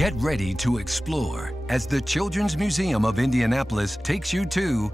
Get ready to explore as the Children's Museum of Indianapolis takes you to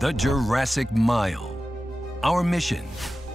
the Jurassic Mile. Our mission,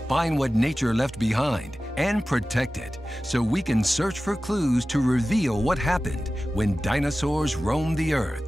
find what nature left behind and protect it so we can search for clues to reveal what happened when dinosaurs roamed the earth.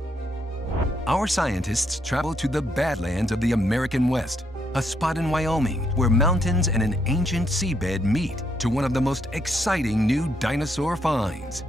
Our scientists travel to the Badlands of the American West, a spot in Wyoming where mountains and an ancient seabed meet to one of the most exciting new dinosaur finds.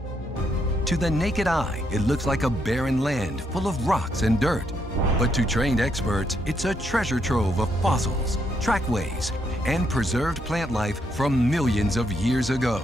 To the naked eye, it looks like a barren land full of rocks and dirt. But to trained experts, it's a treasure trove of fossils, trackways, and preserved plant life from millions of years ago.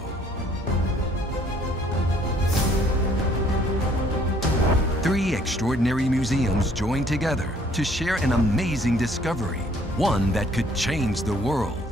Three extraordinary museums join together to share an amazing discovery, one that could change the world.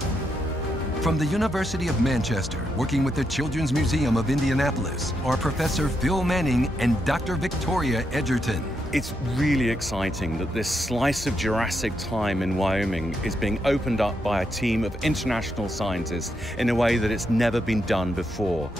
From the University of Manchester, working with the Children's Museum of Indianapolis, are Professor Phil Manning and Dr. Victoria Egerton. It's really exciting that this slice of Jurassic time in Wyoming is being opened up by a team of international scientists in a way that it's never been done before.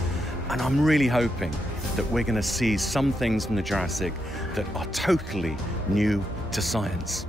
And I'm really hoping that we're going to see some things from the Jurassic that are totally new to science.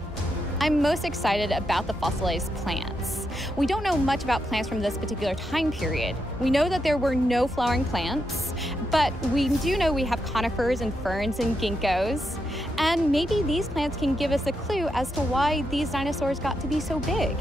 I'm most excited about the fossilized plants. We don't know much about plants from this particular time period. We know that there were no flowering plants, but we do know we have conifers and ferns and ginkgos. And maybe these plants can give us a clue as to why these dinosaurs got to be so big.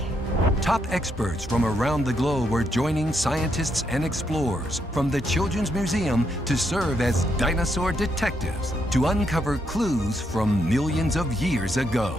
Top experts from around the globe are joining scientists and explorers from the Children's Museum to serve as dinosaur detectives to uncover clues from millions of years ago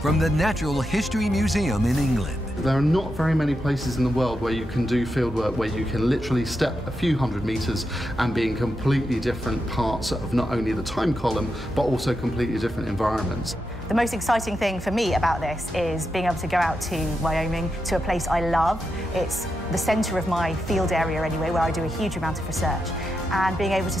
from the Natural History Museum in England. There are not very many places in the world where you can do fieldwork where you can literally step a few hundred metres and be in completely different parts of not only the time column, but also completely different environments. The most exciting thing for me about this is being able to go out to Wyoming, to a place I love. It's the centre of my field area anyway, where I do a huge amount of research, and being able to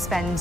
spend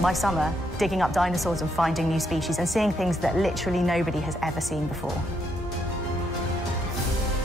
my summer digging up dinosaurs and finding new species and seeing things that literally nobody has ever seen before.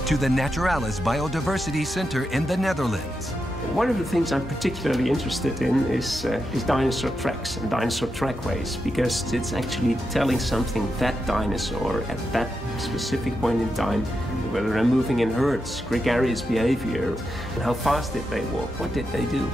To the Naturalis Biodiversity Center in the Netherlands. One of the things I'm particularly interested in is, uh, is dinosaur tracks and dinosaur trackways because it's actually telling something that dinosaur at that specific point in time, whether they're moving in herds, gregarious behavior, how fast did they walk, what did they do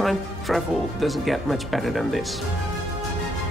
time travel doesn't get much better than this.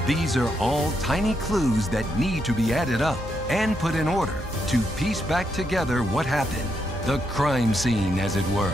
These are all tiny clues that need to be added up and put in order to piece back together what happened, the crime scene, as it were.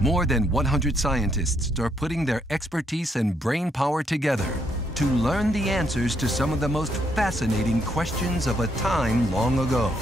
More than 100 scientists are putting their expertise and brain power together to learn the answers to some of the most fascinating questions of a time long ago.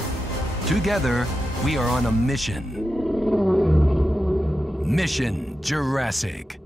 Together, we are on a mission Mission Jurassic.